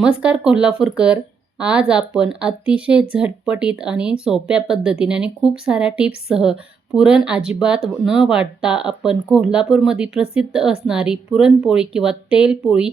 नमस्कार कोल्हापूरकर. आज आपण अतिशय झटपटीत आणि सोप्या पद्धतीने आणि खूप साऱ्या टिप्ससह पुरण अजिबात न वाटता आपण कोल्हापूरमध्ये प्रसिद्ध असणारी पुरणपोळी किंवा तेलपोळी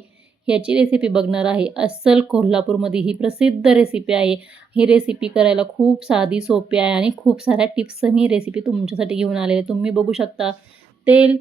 ह्याची रेसिपी बघणार आहे. अस्सल कोल्हापूरमध्ये ही प्रसिद्ध रेसिपी आहे. ही रेसिपी करायला खूप साधी सोपी आहे आणि खूप साऱ्या टिप्स मी रेसिपी तुमच्यासाठी घेऊन आलेले. तुम्ही बघू शकता. तेल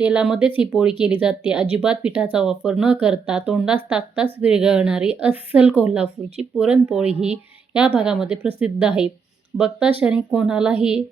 तेलामध्येच ही पोळी केली जाते. अजिबात पिठाचा वापर न करता तोंडास ताकताच विरघळणारी अस्सल कोल्हापूरची पुरणपोळी ही या भागामध्ये प्रसिद्ध आहे. बघता क्षणी कोणालाही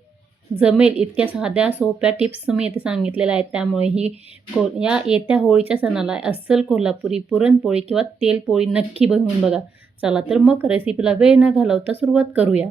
जमेल इतक्या साध्या सोप्या टिप्स मी इथे सांगितलेल्या आहेत. त्यामुळे ही को या येत्या होळीच्या सणाला अस्सल कोल्हापुरी पुरणपोळी किंवा तेलपोळी नक्की बनवून बघा. चला तर मग रेसिपीला वेळ न घालवता सुरुवात करूया.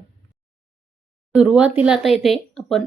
सुरुवातीला आता येथे आपण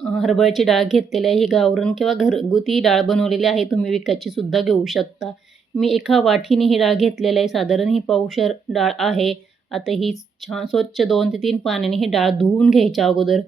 हरभऱ्याची डाळ घेतलेली आहे ही गावरण किंवा घरगुती डाळ बनवलेली आहे तुम्ही विकतची सुद्धा घेऊ शकता. मी एका वाटीने ही डाळ घेतलेली आहे साधारण ही पावशर डाळ आहे. आता ही छान स्वच्छ दोन ते तीन पाण्याने ही डाळ धुवून घ्यायच्या अगोदर.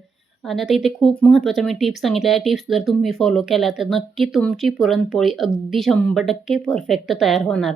आणि आता इथे खूप महत्त्वाच्या मी टिप्स सांगितल्या. टिप्स जर तुम्ही फॉलो केल्या तर नक्की तुमची पुरणपोळी अगदी शंभर टक्के परफेक्ट तयार होणार.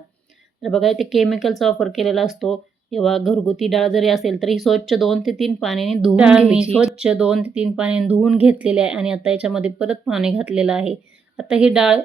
तर बघा इथे केमिकलचा वापर केलेला असतो. किंवा घरगुती डाळ जरी असेल तरी स्वच्छ दोन ते तीन पाण्याने धुवून मी स्वच्छ दोन ते तीन पाण्याने धुवून घेतलेले आहे आणि आता याच्यामध्ये परत पाणी घातलेलं आहे. आता ही डाळ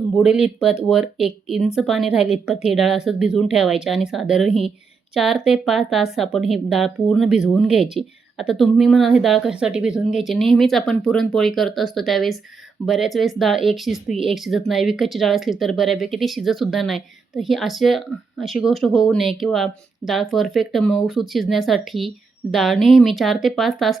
बुडेल इतपत वर एक इंच पाणी राहील इतपत ही डाळ असंच भिजवून ठेवायची आणि साधारण ही चार ते पाच तास आपण ही डाळ पूर्ण भिजवून घ्यायची. आता तुम्ही म्हणाल ही डाळ कशासाठी भिजवून घ्यायची? नेहमीच आपण पुरणपोळी करत असतो त्यावेळेस बऱ्याच वेळेस डाळ एक शिजती एक शिजत नाही. विकतची डाळ असली तर बऱ्यापैकी ती शिजतसुद्धा नाही. तर ही अशी अशी गोष्ट होऊ नये किंवा डाळ परफेक्ट मऊसूत शिजण्यासाठी डाळ नेहमी चार ते पाच तास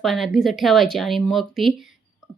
पाण्यात भिजत ठेवायची आणि मग ती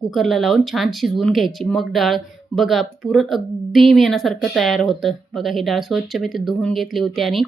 कुकरला लावून छान शिजवून घ्यायची. मग डाळ बघा पुरण अगदी मेण्यासारखं तयार होतं. बघा ही डाळ स्वच्छ मी ते धुवून घेतली होती आणि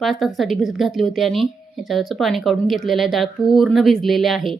पाच तासासाठी भिजत घातली होती आणि ह्याच्यावरचं पाणी काढून घेतलेलं आहे. डाळ पूर्ण भिजलेले आहे.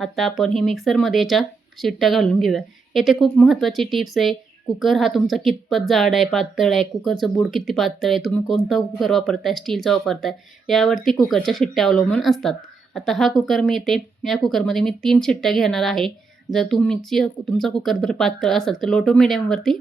आता आपण ही मिक्सरमध्ये याच्या शिट्ट्या घालून घेऊया. येथे खूप महत्त्वाची टिप्स आहे. कुकर हा तुमचा कितपत जाड आहे पातळ आहे? कुकरचं बूड किती पातळ आहे? तुम्ही कोणता कुकर वापरताय? स्टीलचा वापरताय? यावरती कुकरच्या शिट्ट्या अवलंबून असतात. आता हा कुकर मी येते. या कुकरमध्ये मी तीन शिट्ट्या घेणार आहे. जर तुम्ही तुमचा कुकर जर पातळ असेल तर लोटो मिडियमवरती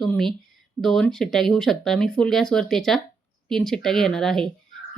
तुम्ही दोन शिट्ट्या घेऊ शकता. मी फुल गॅसवर त्याच्या तीन शिट्ट्या घेणार आहे.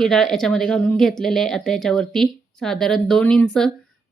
ही डाळ याच्यामध्ये घालून घेतलेले आहे. आता याच्यावरती साधारण दोन इंच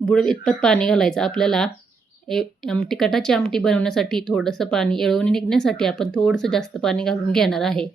बुडेल इतपत पाणी घालायचं. आपल्याला ए आमटी कटाची आमटी बनवण्यासाठी थोडंसं पाणी एळवून निघण्यासाठी आपण थोडंसं जास्त पाणी घालून घेणार आहे.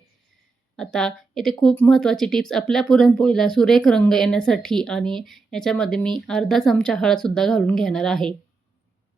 आता येथे खूप महत्त्वाची टिप्स आपल्या पुरणपोळीला सुरेख रंग येण्यासाठी आणि याच्यामध्ये मी अर्धा चमचा हळदसुद्धा घालून घेणार आहे.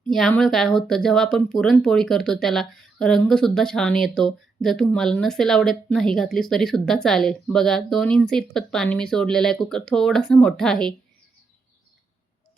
यामुळे काय होतं जेव्हा आपण पुरणपोळी करतो त्याला रंगसुद्धा छान येतो. जर तुम्हाला नसेल आवडत नाही घातलीस तरीसुद्धा चालेल. बघा दोन इंच इतपत पाणी मी सोडलेलं आहे. कुकर थोडासा मोठा आहे.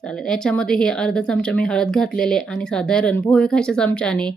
चालेल याच्यामध्ये हे अर्धा चमचा मी हळद घातलेले आणि साधारण भोवे खायच्या चमच्याने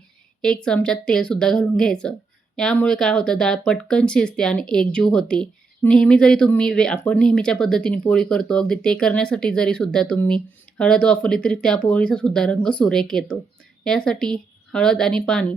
एक चमचा तेलसुद्धा घालून घ्यायचं. यामुळे काय होतं डाळ पटकन शिजते आणि एकजीव होते. नेहमी जरी तुम्ही वे आपण नेहमीच्या पद्धतीने पोळी करतो अगदी ते करण्यासाठी जरी सुद्धा तुम्ही हळद वापरली तरी त्या पोळीचा सुद्धा रंग सुरेख येतो. यासाठी हळद आणि पाणी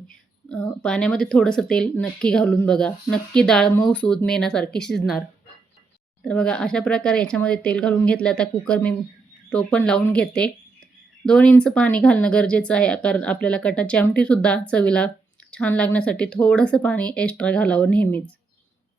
पाण्यामध्ये थोडंसं तेल नक्की घालून बघा. नक्की डाळ मऊसूद मेणासारखी शिजणार. तर बघा अशा प्रकारे याच्यामध्ये तेल घालून घेतलं. आता कुकर मी तो पण लावून घेते. दोन इंच पाणी घालणं गरजेचं आहे कारण आपल्याला कटाची आमटीसुद्धा चवीला छान लागण्यासाठी थोडंसं पाणी एक्स्ट्रा घालावं नेहमीच.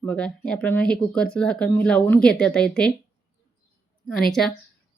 बघा याप्रमाणे हे कुकरचं झाकण मी लावून घेते आता इथे. आणि याच्या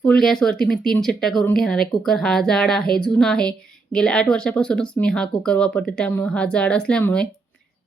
फुल गॅसवरती मी तीन चिट्ट्या करून घेणार आहे. कुकर हा जाड आहे जुना आहे. गेल्या आठ वर्षापासूनच मी हा कुकर वापरते त्यामुळे हा जाड असल्यामुळे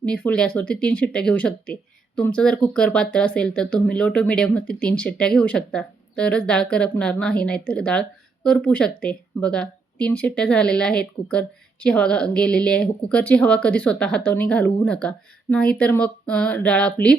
मी फुल गॅसवरती तीन शिट्ट्या घेऊ शकते. तुमचं जर कुकर पातळ असेल तर तुम्ही लो टू मिडियमवरती तीन शिट्ट्या घेऊ शकता. तरच डाळ करपणार नाही नाहीतर डाळ करपू शकते. बघा तीन शिट्ट्या झालेल्या आहेत. कुकरची हवा गेलेली आहे. हो, कुकरची हवा कधी स्वतः हाताने घालवू नका. नाहीतर मग डाळ आपली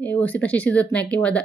व्यवस्थित अशी शिजत नाही किंवा दा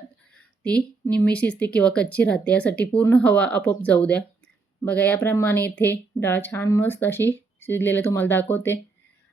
ती निम्मी शिजते किंवा कच्ची राहते. यासाठी पूर्ण हवा आपोआप जाऊ द्या. बघा याप्रमाणे इथे डाळ छान मस्त अशी शिजलेलं तुम्हाला दाखवते.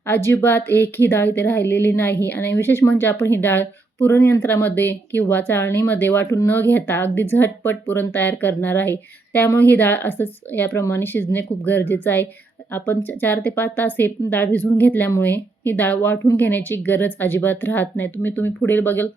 अजिबात एकही डाळ इथे राहिलेली नाही. आणि विशेष म्हणजे आपण ही डाळ पुरणयंत्रामध्ये किंवा चाळणीमध्ये वाटून न घेता अगदी झटपट पुरण तयार करणार आहे. त्यामुळे ही डाळ असंच याप्रमाणे शिजणे खूप गरजेचं आहे. आपण चार ते पाच तास हे डाळ भिजवून घेतल्यामुळे ही डाळ वाटून घेण्याची गरज अजिबात राहत नाही. तुम्ही तुम्ही पुढील बघेल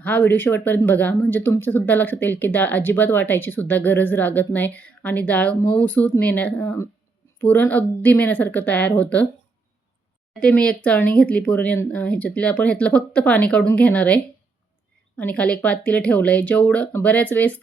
हा व्हिडिओ शेवटपर्यंत बघा. म्हणजे तुमच्यासुद्धा लक्षात येईल की डाळ अजिबात वाटायची सुद्धा गरज लागत नाही आणि डाळ मऊसूत मेण्या पुरण अगदी मेण्यासारखं तयार होतं. ते मी एक चाळणी घेतली पुरण ह्याच्यातली. आपण ह्यातलं फक्त पाणी काढून घेणार आहे. आणि खाली एक पातीला ठेवलं आहे जेवढं बऱ्याच वेळेस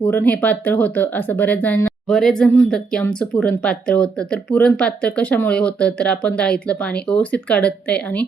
पुरण हे पात्र होतं. असं बऱ्याच जणांना बरेच जण म्हणतात की आमचं पुरण पात्र होतं. तर पुरण पात्र कशामुळे होतं? तर आपण डाळीतलं पाणी व्यवस्थित काढत नाही आणि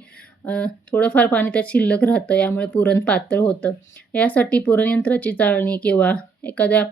थोडंफार पाणी त्यात शिल्लक राहतं. यामुळे पुरण पात्र होतं. यासाठी पुरणयंत्राची चाळणी किंवा एखाद्या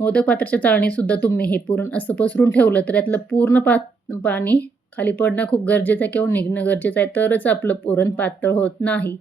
मोदक पात्राच्या चाळणीसुद्धा तुम्ही हे पुरण असं पसरून ठेवलं तर यातलं पूर्ण पा पाणी खाली पडणं खूप गरजेचं आहे किंवा निघणं गरजेचं आहे तरच आपलं पुरण पातळ होत नाही.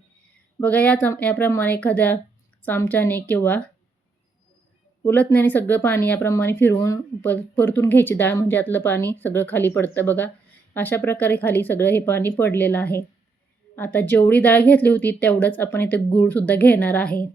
बघा या चम याप्रमाणे एखाद्या चमच्याने किंवा उलटण्याने सगळं पाणी याप्रमाणे फिरवून प परतून घ्यायची डाळ म्हणजे आतलं पाणी सगळं खाली पडतं बघा. अशा प्रकारे खाली सगळं हे पाणी पडलेलं आहे. आता जेवढी डाळ घेतली होती तेवढंच आपण इथे गूळसुद्धा घेणार आहे.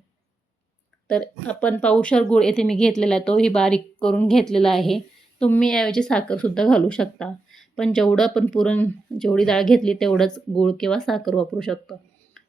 तर आपण पावशर गूळ येथे मी घेतलेला आहे तोही बारीक करून घेतलेला आहे. तुम्ही याऐवजी साखरसुद्धा घालू शकता. पण जेवढं आपण पुरण जेवढी डाळ घेतली तेवढंच गूळ किंवा साखर वापरू शकतो.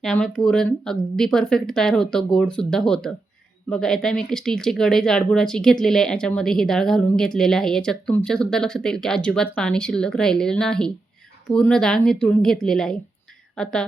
त्यामुळे पुरण अगदी परफेक्ट तयार होतं गोडसुद्धा होतं. बघा आता मी एक स्टीलची कडे जाडबुडाची घेतलेली आहे याच्यामध्ये ही डाळ घालून घेतलेली आहे. याच्यात तुमच्यासुद्धा लक्षात येईल की अजिबात पाणी शिल्लक राहिलेलं नाही. पूर्ण डाळ नितळून घेतलेलं आहे. आता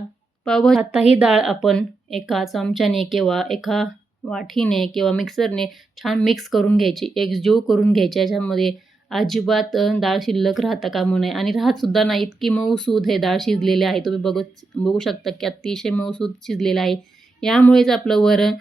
पावभाजी आता ही डाळ आपण एका चमच्याने किंवा एका वाटीने किंवा मिक्सरने छान मिक्स करून घ्यायची. एकजीव करून घ्यायची. याच्यामध्ये अजिबात डाळ शिल्लक राहता कामू नये. आणि राहतसुद्धा नाही. इतकी मऊसूद हे डाळ शिजलेले आहे. तुम्ही बघत बघू शकता की अतिशय मऊसूद शिजलेलं आहे. यामुळेच आपलं वरण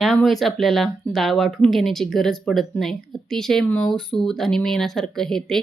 यामुळेच आपल्याला डाळ वाटून घेण्याची गरज पडत नाही. अतिशय मऊसूद आणि मेणासारखं हे ते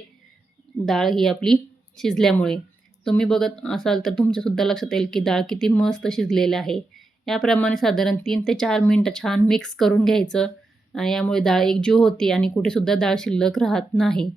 डाळ ही आपली शिजल्यामुळे. तुम्ही बघत असाल तर तुमच्यासुद्धा लक्षात येईल की डाळ किती मस्त शिजलेलं आहे. याप्रमाणे साधारण तीन ते चार मिनटं छान मिक्स करून घ्यायचं. आणि यामुळे डाळ एकजीव होती आणि कुठेसुद्धा डाळ शिल्लक राहत नाही.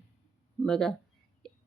बघा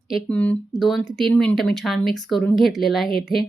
एक दोन ते तीन मिनटं मी छान मिक्स करून घेतलेलं आहे इथे.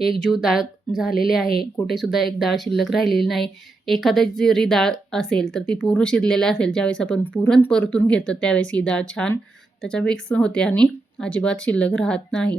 एकजीव डाळ झालेली आहे. कुठेसुद्धा एक डाळ शिल्लक राहिलेली नाही. एखादा जरी डाळ असेल तर ती पूर्ण शिजलेली असेल ज्यावेळेस आपण पुरण परतून घेतो त्यावेळेस ही डाळ छान त्याच्या मिक्स होते आणि अजिबात शिल्लक राहत नाही.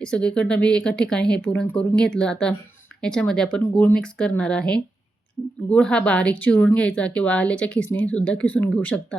हे सगळीकडनं मी एका ठिकाणी हे पुरण करून घेतलं. आता याच्यामध्ये आपण गूळ मिक्स करणार आहे. गूळ हा बारीक चिरून घ्यायचा किंवा आल्याच्या खिसणीसुद्धा खिसून घेऊ शकता.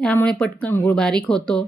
यामुळे पटकन गूळ बारीक होतो.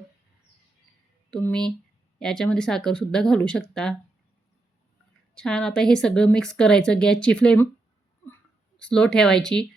तुम्ही याच्यामध्ये साखरसुद्धा घालू शकता. छान आता हे सगळं मिक्स करायचं. गॅसची फ्लेम स्लो ठेवायची.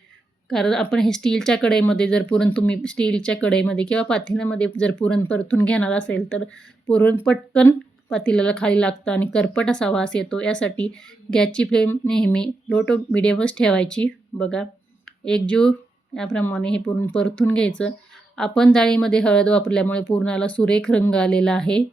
कारण आपण हे स्टीलच्या कढईमध्ये जर पुरण तुम्ही स्टीलच्या कढईमध्ये किंवा पातेल्यामध्ये जर पुरण परतून घेणार असेल तर पुरण पटकन पातेल्याला खाली लागतं आणि करपट असा वास येतो. यासाठी गॅसची फ्लेम नेहमी लो टू मिडियमच ठेवायची. बघा एकजीव याप्रमाणे हे पूर्ण परतून घ्यायचं. आपण डाळीमध्ये हळद वापरल्यामुळे पूर्णाला सुरेख रंग आलेला आहे.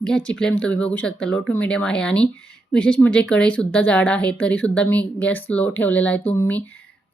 गॅसची फ्लेम तुम्ही बघू शकता लो टू मिडियम आहे. आणि विशेष म्हणजे कढईसुद्धा जाड आहे तरीसुद्धा मी गॅस स्लो ठेवलेला आहे. तुम्ही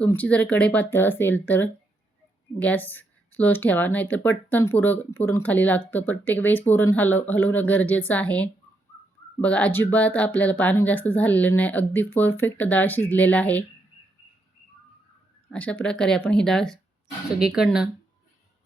तुमची जर कढई पातळ असेल तर गॅस स्लोच ठेवा नाहीतर पटकन पुरण पुरण खाली लागतं. प्रत्येक वेळेस पुरण हलव हलवणं गरजेचं आहे. बघा अजिबात आपल्याला पाणी जास्त झालेलं नाही. अगदी परफेक्ट डाळ शिजलेला आहे. अशा प्रकारे आपण ही डाळ सगळीकडनं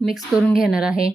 मिक्स करून घेणार आहे.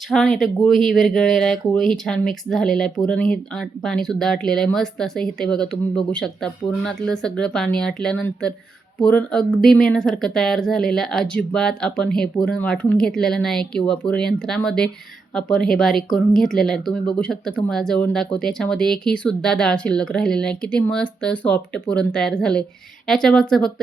छान इथे गुळ ही विरगळलेला आहे. गुळही छान मिक्स झालेला आहे. पुरणही आट पाणीसुद्धा आटलेलं आहे. मस्त असं इथे बघा तुम्ही बघू शकता. पुरणातलं सगळं पाणी आटल्यानंतर पुरण अगदी मेनासारखं तयार झालेलं अजिबात आपण हे पुरण वाटून घेतलेलं नाही किंवा पुरण यंत्रामध्ये आपण हे बारीक करून घेतलेलं आहे. तुम्ही बघू शकता तुम्हाला जवळून दाखवते. याच्यामध्ये एकही सुद्धा डाळ शिल्लक राहिलेली नाही. किती मस्त सॉफ्ट पुरण तयार झाले याच्या मागचं फक्त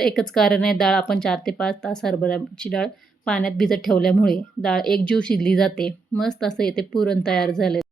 एकच कारण आहे डाळ आपण चार ते पाच तास हरभऱ्याची डाळ पाण्यात भिजत ठेवल्यामुळे डाळ एकजीव शिजली जाते. मस्त असं येते पुरण तयार झाले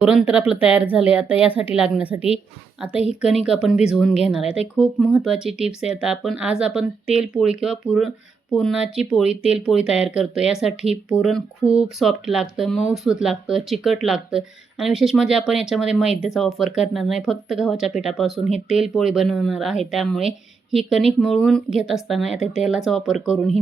पुरण तर आपलं तयार झालं आहे आता यासाठी लागण्यासाठी आता ही कणिक आपण भिजवून घेणार आहे. आता खूप महत्त्वाची टिप्स आहे. आता आपण आज आपण तेल पोळी किंवा पुरण पुरणाची पोळी तेलपोळी तयार करतो यासाठी पुरण खूप सॉफ्ट लागतं मऊसूत लागतं चिकट लागतं. आणि विशेष म्हणजे आपण याच्यामध्ये मैद्याचा वापर करणार नाही. फक्त गव्हाच्या पिठापासून ही तेलपोळी बनवणार आहे. त्यामुळे ही कणिक मळून घेत असताना आता तेलाचा वापर करून ही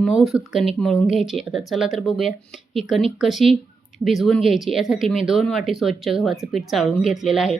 मऊसूत कणिक मळून घ्यायची. आता चला तर बघूया ही कणिक कशी भिजवून घ्यायची. यासाठी मी दोन वाटी स्वच्छ गव्हाचं पीठ चाळून घेतलेलं आहे.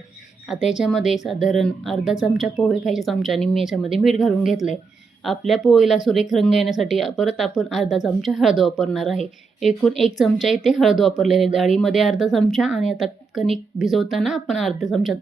आता याच्यामध्ये साधारण अर्धा चमचा पोहे खायच्या चमच्याने मी याच्यामध्ये मीठ घालून घेतलं आहे आपल्या पोळीला सुरेख रंग येण्यासाठी परत आपण अर्धा चमचा हळद वापरणार आहे. एकूण एक चमचा इथे हळद वापरलेली आहे. डाळीमध्ये अर्धा चमचा आणि आता कणिक भिजवताना आपण अर्धा चमचा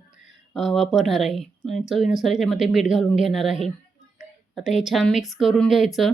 वापरणार आहे. आणि चवीनुसार याच्यामध्ये मीठ घालून घेणार आहे. आता हे छान मिक्स करून घ्यायचं.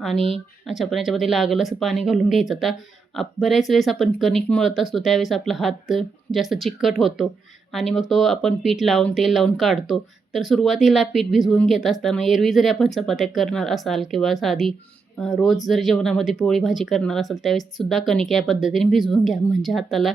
आणि अच्छा पण याच्यामध्ये लागलं असं पाणी घालून घ्यायचं. आता आप बऱ्याच वेळेस आपण कणिक मळत असतो त्यावेळेस आपला हात जास्त चिकट होतो आणि मग तो आपण पीठ लावून तेल लावून काढतो. तर सुरुवातीला पीठ भिजवून घेत असताना एरवी जरी आपण चपात्या करणार असाल किंवा साधी रोज जर जेवणामध्ये पोळी भाजी करणार असाल त्यावेळेस सुद्धा कणिक या पद्धतीने भिजवून घ्या. म्हणजे हाताला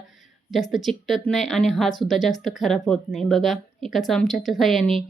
जास्त चिकटत नाही आणि हातसुद्धा जास्त खराब होत नाही. बघा एका चमच्याच्या साह्याने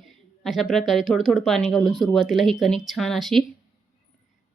अशा प्रकारे थोडं थोडं पाणी घालून सुरुवातीला ही कणिक छान अशी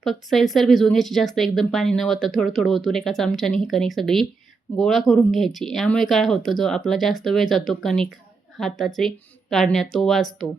फक्त सैलसर भिजवून घ्यायची जास्त एकदम पाणी न वता थोडं थोडं ओतून एका चमच्याने ही कणिक सगळी गोळा करून घ्यायची. यामुळे काय होतं जो आपला जास्त वेळ जातो कणिक हाताचे काढण्यात तो वाचतो.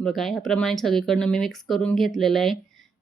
बघा याप्रमाणे सगळीकडनं मी मिक्स करून घेतलेलं आहे.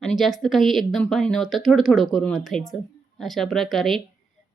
आणि जास्त काही एकदम पाणी न नव्हतं थोडं थोडं करून ओतायचं. अशा प्रकारे.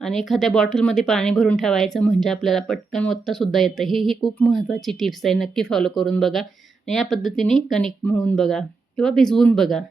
आणि एखाद्या बॉटलमध्ये पाणी भरून ठेवायचं म्हणजे आपल्याला पटकन ओत्तासुद्धा येतं. ही ही खूप महत्त्वाची टिप्स आहे. नक्की फॉलो करून बघा. आणि या पद्धतीने कणिक म्हणून बघा किंवा भिजवून बघा.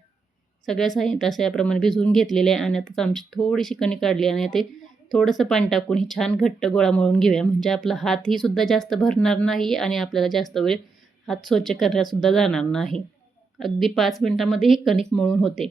सगळ्या साहित्य असं याप्रमाणे भिजवून घेतलेले आहे आणि आता आमची थोडीशी कणिक काढली आणि ते थोडंसं पाणी टाकून ही छान घट्ट गोळा मळून घेऊया. म्हणजे आपला हातही सुद्धा जास्त भरणार नाही आणि आपल्याला जास्त वेळ हात स्वच्छ करण्यासुद्धा जाणार नाही. अगदी पाच मिनटामध्ये ही कणिक मळून होते.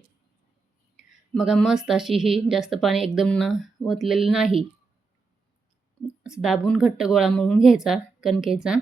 मग मस्त अशी ही जास्त पाणी एकदम न ओतलेली नाही. असं दाबून घट्ट गोळा मळून घ्यायचा कणकेचा.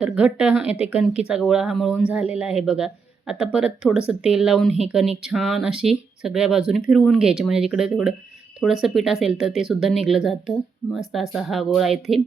तर घट्ट हा येते कणकीचा गोळा हा मळून झालेला आहे बघा. आता परत थोडंसं तेल लावून हे कणिक छान अशी सगळ्या बाजूने फिरवून घ्यायची. म्हणजे जिकडं तिकडं थोडंसं पीठ असेल तर ते सुद्धा निघलं जातं. मस्त असा हा गोळा इथे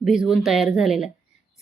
भिजवून तयार झालेला आहे.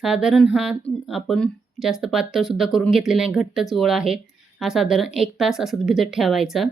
साधारण हा आपण जास्त पातळसुद्धा करून घेतलेला आहे घट्टच गोळा आहे. हा साधारण एक तास असंच भिजत ठेवायचा.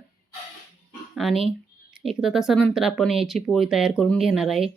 आणि एक तासानंतर आपण याची पोळी तयार करून घेणार आहे.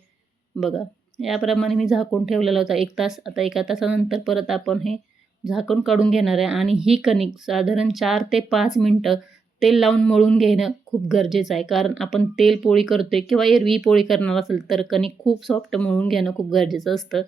बघा याप्रमाणे मी झाकून ठेवलेला होता एक तास. आता एका तासानंतर परत आपण हे झाकून काढून घेणार आहे आणि ही कणिक साधारण चार ते पाच मिनटं तेल लावून मळून घेणं खूप गरजेचं आहे. कारण आपण तेल पोळी करतोय किंवा एरवी पोळी करणार असेल तर कणिक खूप सॉफ्ट मळून घेणं खूप गरजेचं असतं.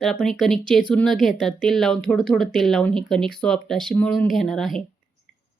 तर आपण ही कणिक चेचून न घेता तेल लावून थोडं थोडं तेल लावून ही कणिक सॉफ्ट अशी मळून घेणार आहे.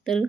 तर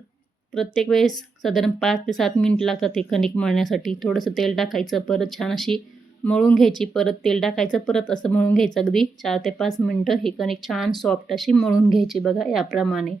प्रत्येक वेळेस साधारण पाच ते सात मिनिट लागतात हे कणिक मळण्यासाठी. थोडंसं तेल टाकायचं परत छान अशी मळून घ्यायची परत तेल टाकायचं परत असं मळून घ्यायचं. अगदी चार ते पाच मिनटं ही कणिक छान सॉफ्ट अशी मळून घ्यायची बघा याप्रमाणे.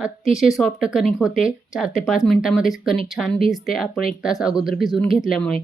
अतिशय सॉफ्ट कणिक होते. चार ते पाच मिनटामध्ये कणिक छान भिजते. आपण एक तास अगोदर भिजवून घेतल्यामुळे.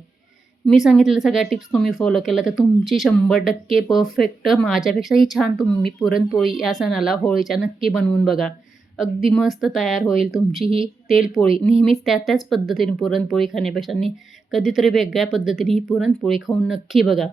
मी सांगितलेल्या सगळ्या टिप्स तुम्ही फॉलो केल्या तर तुमची शंभर टक्के परफेक्ट माझ्यापेक्षाही छान तुम्ही पुरणपोळी या सणाला होळीच्या नक्की बनवून बघा. अगदी मस्त तयार होईल तुमची ही तेलपोळी. नेहमीच त्या त्याच पद्धतीने पुरणपोळी खाण्यापेक्षा कधीतरी वेगळ्या पद्धतीने ही पुरणपोळी खाऊन नक्की बघा.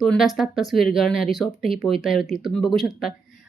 तोंडास टाकताच विरघळणारी सॉफ्ट ही पोळी तयार होती. तुम्ही बघू शकता.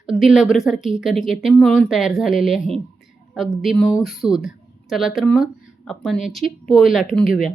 अगदी लबरसारखी ही कणिक येते मळून तयार झालेली आहे. अगदी मऊ सूद चला तर मग आपण याची पोळी लाटून घेऊया.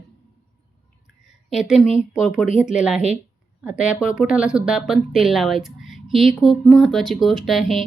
येथे मी पोळपोट घेतलेला आहे. आता या पोळपोटाला सुद्धा आपण तेल लावायचं. ही खूप महत्त्वाची गोष्ट आहे.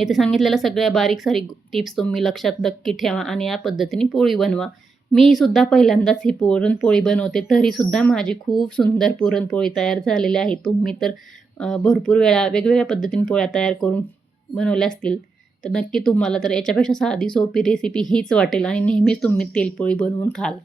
येथे सांगितलेल्या सगळ्या बारीक सारीक टिप्स तुम्ही लक्षात नक्की ठेवा आणि या पद्धतीने पोळी बनवा. मी सुद्धा पहिल्यांदाच ही पुरणपोळी बनवते तरीसुद्धा माझी खूप सुंदर पुरणपोळी तयार झालेली आहे. तुम्ही तर भरपूर वेळा वेगवेगळ्या पद्धतीने पोळ्या तयार करून बनवल्या असतील तर नक्की तुम्हाला तर याच्यापेक्षा साधी सोपी रेसिपी हीच वाटेल आणि नेहमीच तुम्ही तेलपोळी बनवून खाल.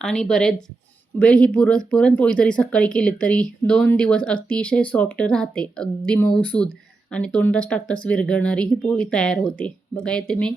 आणि बरेच वेळ ही पुर पुरणपोळी जरी सकाळी केली तरी दोन दिवस अतिशय सॉफ्ट राहते अगदी मऊसूद आणि तोंडास टाकताच विरघळणारी ही पोळी तयार होते. बघा येते मी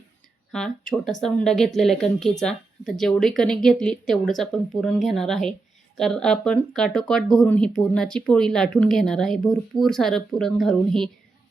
हा छोटासा उंडा घेतलेला आहे कणकेचा. आता जेवढी कणिक घेतली तेवढंच आपण पुरण घेणार आहे. कारण आपण काटोकाट भरून ही पुरणाची पोळी लाटून घेणार आहे. भरपूर सारं पुरण घालून ही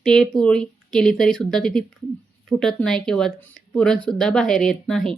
ते पोळी केली तरीसुद्धा तिथे फु- फुटत नाही किंवा पुरणसुद्धा बाहेर येत नाही.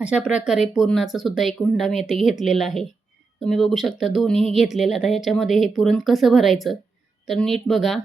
अशा प्रकारे पुरणाचा सुद्धा एक उंडा मी येथे घेतलेला आहे. तुम्ही बघू शकता दोन्हीही घेतलेलं आता ह्याच्यामध्ये हे पुरण कसं भरायचं? तर नीट बघा.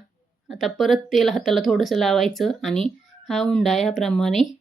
आता परत तेल हाताला थोडंसं लावायचं आणि हा उंडा याप्रमाणे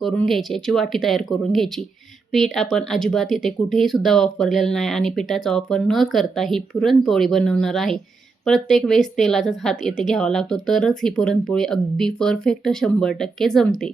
करून घ्यायची याची वाटी तयार करून घ्यायची. पीठ आपण अजिबात इथे कुठेही सुद्धा वापरलेलं नाही आणि पिठाचा वापर न करता ही पुरणपोळी बनवणार आहे. प्रत्येक वेळेस तेलाचाच हात येथे घ्यावा लागतो तरच ही पुरणपोळी अगदी परफेक्ट शंभर टक्के जमते.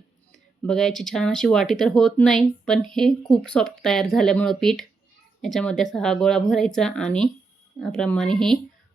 बघा याची छान अशी वाटी तर होत नाही पण हे खूप सॉफ्ट तयार झाल्यामुळं पीठ याच्यामध्ये असा हा गोळा भरायचा आणि याप्रमाणे ही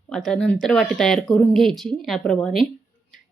आता नंतर वाटी तयार करून घ्यायची याप्रमाणे.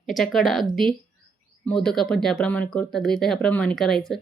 याच्या कडा अगदी मोदक आपण ज्याप्रमाणे करतो अगदी त्याप्रमाणे करायचं.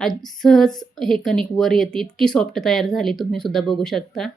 आज सहज हे कणिक वर येते इतकी सॉफ्ट तयार झाली तुम्ही सुद्धा बघू शकता.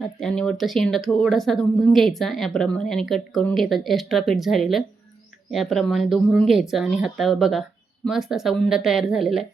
आणि वरचा शेंडा थोडासा दुमडून घ्यायचा याप्रमाणे आणि कट करून घ्यायचा एक्स्ट्रा पीठ झालेलं. याप्रमाणे दुमडून घ्यायचं आणि हातावर बघा मस्त असा उंडा तयार झालेला आहे.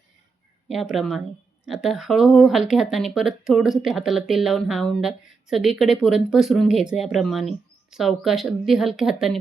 याप्रमाणे. आता हळूहळू हलक्या हाताने परत थोडंसं ते हाताला तेल लावून हा उंडा सगळीकडे पुरण पसरून घ्यायचं याप्रमाणे. सावकाश अगदी हलक्या हाताने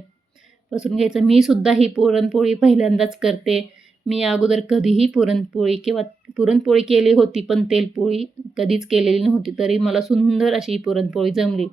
पसरून घ्यायचं. मी सुद्धा ही पुरणपोळी पहिल्यांदाच करते. मी अगोदर कधीही पुरणपोळी किंवा पुरणपोळी केली होती पण तेलपोळी कधीच केलेली नव्हती तरी मला सुंदर अशी ही पुरणपोळी जमली.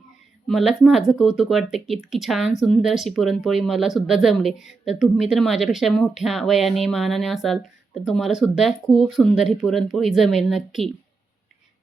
मलाच माझं कौतुक वाटतं की इतकी छान सुंदर अशी पुरणपोळी मलासुद्धा जमले. तर तुम्ही तर माझ्यापेक्षा मोठ्या वयाने मानाने असाल तर तुम्हाला सुद्धा खूप सुंदर ही पुरणपोळी जमेल नक्की.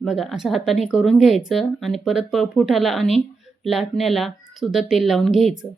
बघा असं हाताने करून घ्यायचं आणि परत पळफुटाला आणि लाटण्याला सुद्धा तेल लावून घ्यायचं.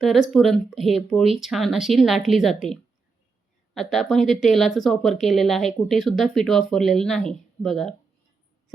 तरच पुरण हे पोळी छान अशी लाटली जाते. आता आपण इथे तेलाचाच वापर केलेला आहे. कुठेसुद्धा पीठ वापरलेलं नाही. बघा.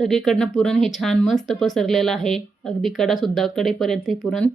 सगळीकडनं पुरण हे छान मस्त पसरलेलं आहे. अगदी कडासुद्धा कडेपर्यंत हे पुरण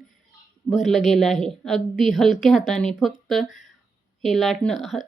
भरलं गेलं आहे. अगदी हलक्या हाताने फक्त हे लाटणं ह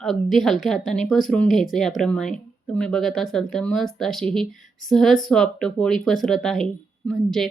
अगदी हलक्या हाताने पसरून घ्यायचं याप्रमाणे. तुम्ही बघत असाल तर मस्त अशी ही सहज सॉफ्ट पोळी पसरत आहे. म्हणजे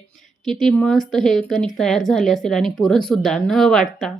किती मस्त हे कणिक तयार झाले असेल आणि पुरणसुद्धा न वाटता.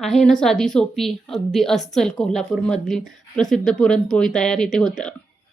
आहे ना साधी सोपी अगदी अस्सल कोल्हापूरमधली प्रसिद्ध पुरणपोळी तयार येते होतं.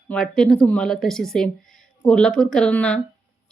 वाटते ना तुम्हाला तशी सेम कोल्हापूरकरांना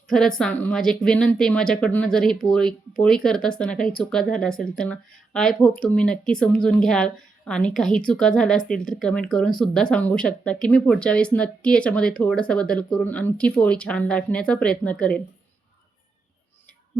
खरंच सांग माझी एक विनंती आहे माझ्याकडनं जर ही पोळी पोळी करत असताना काही चुका झाल्या असेल तर आय होप तुम्ही नक्की समजून घ्याल. आणि काही चुका झाल्या असतील तर कमेंट करून सुद्धा सांगू शकता की मी पुढच्या वेळेस नक्की याच्यामध्ये थोडासा बदल करून आणखी पोळी छान लाटण्याचा प्रयत्न करेन.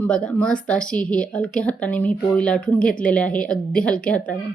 बघा मस्त अशी हे हलक्या हाताने मी पोळी लाटून घेतलेली आहे अगदी हलक्या हाताने.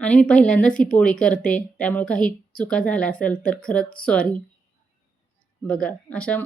आणि मी पहिल्यांदाच ही पोळी करते त्यामुळे काही चुका झाल्या असेल तर खरंच सॉरी बघा अशा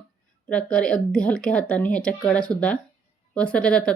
प्रकारे अगदी हलक्या हाताने ह्याच्या कडासुद्धा पसरल्या जातात.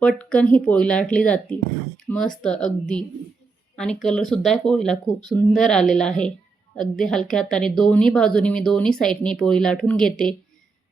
पटकन ही पोळी लाटली जाते. मस्त अगदी. आणि कलरसुद्धा पोळीला खूप सुंदर आलेला आहे. अगदी हलक्या हाताने दोन्ही बाजूनी मी दोन्ही साईडनी पोळी लाटून घेते.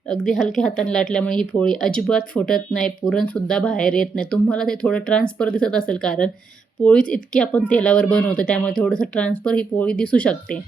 अगदी हलक्या हाताने लाटल्यामुळे ही पोळी अजिबात फुटत नाही पुरणसुद्धा बाहेर येत नाही. तुम्हाला ते थोडं ट्रान्सफर दिसत असेल कारण पोळीच इतकी आपण तेलावर बनवतो त्यामुळे थोडंसं ट्रान्सफर ही पोळी दिसू शकते.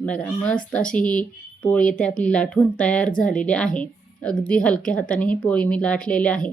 बघा मस्त अशी ही पोळी इथे आपली लाटून तयार झालेली आहे. अगदी हलक्या हाताने ही पोळी मी लाटलेली आहे.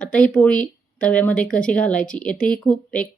आता ही पोळी तव्यामध्ये कशी घालायची येथेही खूप एक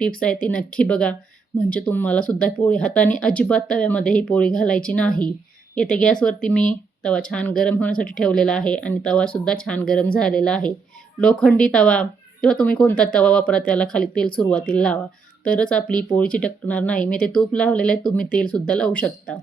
टिप्स आहे ती नक्की बघा. म्हणजे तुम्हालासुद्धा पोळी हाताने अजिबात तव्यामध्ये ही पोळी घालायची नाही. येथे गॅसवरती मी तवा छान गरम होण्यासाठी ठेवलेला आहे आणि तवासुद्धा छान गरम झालेला आहे. लोखंडी तवा किंवा तुम्ही कोणता तवा वापरा त्याला खाली तेल सुरुवातीला लावा. तरच आपली पोळीची टकणार नाही. मी ते तूप लावलेलं आहे तुम्ही तेलसुद्धा लावू शकता.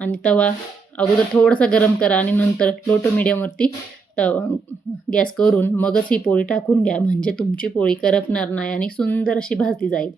आणि तवा अगोदर थोडासा गरम करा आणि नंतर लो टू मिडियमवरती तवा गॅस करून मगच ही पोळी टाकून घ्या. म्हणजे तुमची पोळी करपणार नाही आणि सुंदर अशी भाजली जाईल.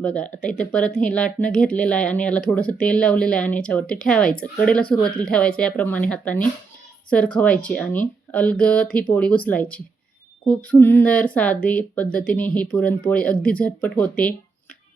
बघा आता इथे परत हे लाटणं घेतलेलं आहे आणि याला थोडंसं तेल लावलेलं आहे आणि याच्यावरती ठेवायचं. कडेला सुरुवातीला ठेवायचं याप्रमाणे हाताने सरखवायची आणि अलगद ही पोळी उचलायची. खूप सुंदर साधी पद्धतीने ही पुरणपोळी अगदी झटपट होते.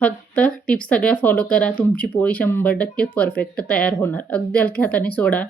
फक्त टिप्स सगळ्या फॉलो करा. तुमची पोळी शंभर टक्के परफेक्ट तयार होणार. अगदी हलक्या हाताने सोडा.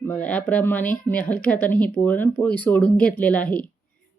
बघा याप्रमाणे मी हलक्या हाताने ही पुरणपोळी सोडून घेतलेलं आहे.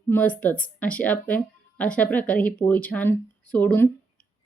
मस्तच. अशी आपण अशा प्रकारे ही पोळी छान सोडून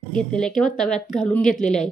घेतलेले आहे किंवा तव्यात घालून घेतलेले आहे.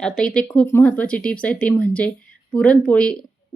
आता इथे खूप महत्त्वाची टिप्स आहे ते म्हणजे पुरणपोळी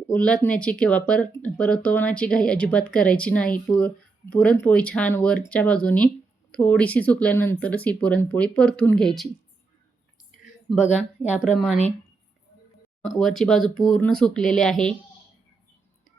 उलटण्याची किंवा पर परतवण्याची घाई अजिबात करायची नाही. पु पुरणपोळी छान वरच्या बाजूनी थोडीशी सुकल्यानंतरच ही पुरणपोळी परतून घ्यायची. बघा याप्रमाणे वरची बाजू पूर्ण सुकलेली आहे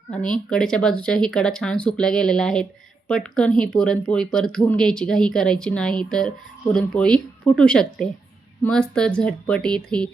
आणि कडेच्या बाजूच्या ही कडा छान सुकल्या गेलेल्या आहेत. पटकन ही पुरणपोळी परतवून घ्यायची घाई करायची नाही तर पुरणपोळी फुटू शकते. मस्त झटपटीत ही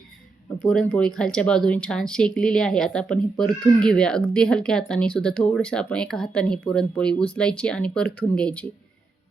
पुरणपोळी खालच्या बाजूने छान शेकलेली आहे. आता आपण ही परतून घेऊया. अगदी हलक्या हाताने सुद्धा थोडंसं आपण एका हाताने ही पुरणपोळी उचलायची आणि परतून घ्यायची.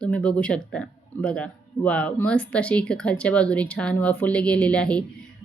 तुम्ही बघू शकता. बघा. वाव. मस्त अशी इथं खालच्या बाजूने छान वाफुलले गेलेले आहे.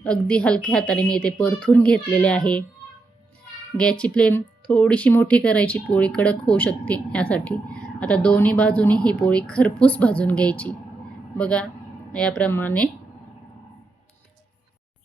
अगदी हलक्या हाताने मी इथे परतून घेतलेले आहे. गॅसची फ्लेम थोडीशी मोठी करायची पोळी कडक होऊ शकते यासाठी. आता दोन्ही बाजूनी ही पोळी खरपूस भाजून घ्यायची. बघा याप्रमाणे.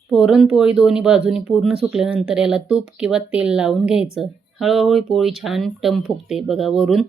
पुरणपोळी दोन्ही बाजूनी पूर्ण सुकल्यानंतर याला तूप किंवा तेल लावून घ्यायचं. हळूहळू पोळी छान टम फुगते. बघा वरून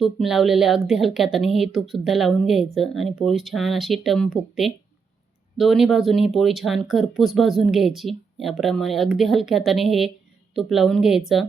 तूप लावलेलं अगदी हलक्या हाताने हे तूपसुद्धा लावून घ्यायचं आणि पोळी छान अशी टम फुगते. दोन्ही बाजूनी ही पोळी छान खरपूस भाजून घ्यायची. याप्रमाणे अगदी हलक्या हाताने हे तूप लावून घ्यायचं.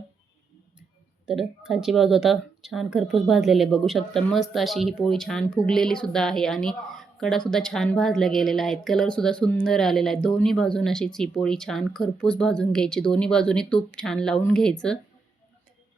तर खालची बाजू आता छान खरपूस भाजलेले बघू शकता मस्त अशी ही पोळी छान फुगलेली सुद्धा आहे आणि कडासुद्धा छान भाजला गेलेला आहेत. कलरसुद्धा सुंदर आलेला आहे. दोन्ही बाजून अशीच ही पोळी छान खरपूस भाजून घ्यायची. दोन्ही बाजूनी तूप छान लावून घ्यायचं.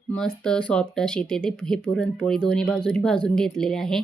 मस्त सॉफ्ट अशी ते ते हे पुरणपोळी दोन्ही बाजूनी भाजून घेतलेली आहे.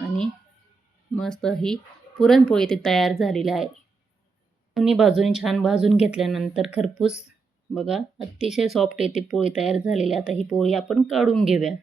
आणि मस्त ही पुरणपोळी ते तयार झालेली आहे. दोन्ही बाजूनी छान भाजून घेतल्यानंतर खरपूस बघा अतिशय सॉफ्ट येते पोळी तयार झालेली. आता ही पोळी आपण काढून घेऊया.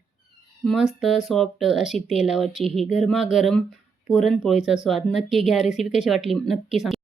मस्त सॉफ्ट अशी तेलावरची ही गरमागरम पुरणपोळीचा स्वाद. नक्की घ्या रेसिपी कशी वाटली नक्की सांग.